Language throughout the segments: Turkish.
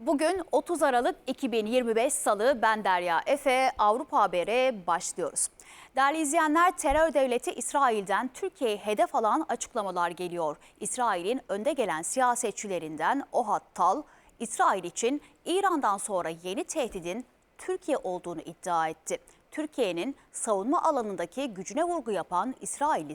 Bugün 30 Aralık 2025 Salı ben Derya Efe Avrupa Haber'e başlıyoruz. Değerli izleyenler terör devleti İsrail'den Türkiye'yi hedef alan açıklamalar geliyor. İsrail'in önde gelen siyasetçilerinden Ohad Tal, İsrail için İran'dan sonra yeni tehdidin Türkiye olduğunu iddia etti. Türkiye'nin savunma alanındaki gücüne vurgu yapan İsrailli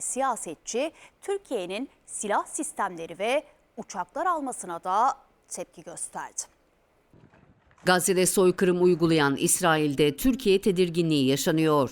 siyasetçi, Türkiye'nin silah sistemleri ve uçaklar almasına da tepki gösterdi. Gazze'de soykırım uygulayan İsrail'de Türkiye tedirginliği yaşanıyor.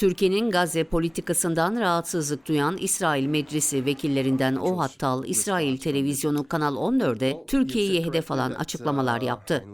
Türkiye'nin Gazze politikasından rahatsızlık duyan İsrail Meclisi vekillerinden Ohad Tal, İsrail televizyonu Kanal 14'de Türkiye'yi hedef alan açıklamalar yaptı.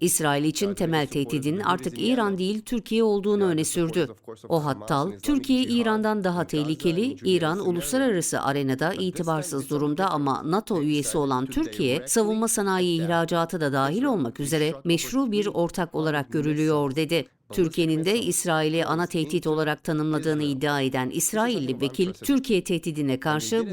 İsrail için temel tehdidin artık İran değil Türkiye olduğunu öne sürdü. Ohad Tal, Türkiye İran'dan daha tehlikeli, İran uluslararası arenada itibarsız durumda ama NATO üyesi olan Türkiye, savunma sanayi ihracatı da dahil olmak üzere meşru bir ortak olarak görülüyor dedi. Türkiye'nin de İsrail'i ana tehdit olarak tanımladığını iddia eden İsrailli vekil, Türkiye tehdidine karşı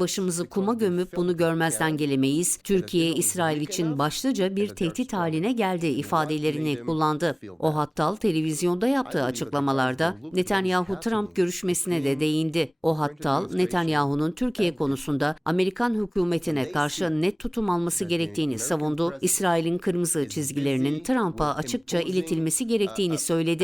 başımızı kuma gömüp bunu görmezden gelemeyiz. Türkiye, İsrail için başlıca bir tehdit haline geldi ifadelerini kullandı. O Hattal televizyonda yaptığı açıklamalarda Netanyahu-Trump görüşmesine de değindi. O Hattal, Netanyahu'nun Türkiye konusunda Amerikan hükümetine karşı net tutum alması gerektiğini savundu. İsrail'in kırmızı çizgilerinin Trump'a açıkça iletilmesi gerektiğini söyledi.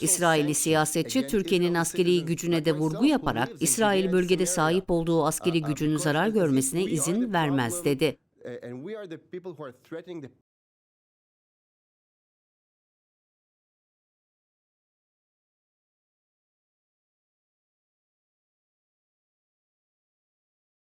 İsrailli siyasetçi Türkiye'nin askeri gücüne de vurgu yaparak İsrail bölgede sahip olduğu askeri gücün zarar görmesine izin vermez dedi.